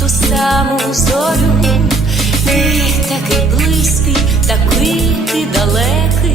ту саму зорю, ти такий близький, такий ти далекий.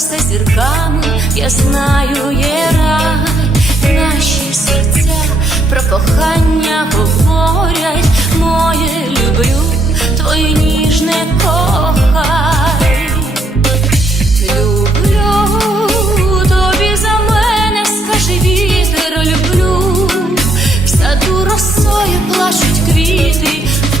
все зірками, я знаю, є рай, наші серця про кохання.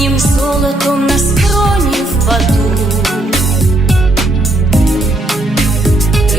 синім золотом на скроні впаду.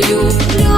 Люблю,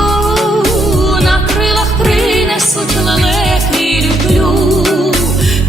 на крилах принесу лелеки, люблю,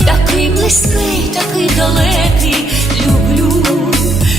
такий близький, такий далекий, люблю,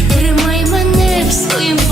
тримай мене в своїм.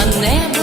I never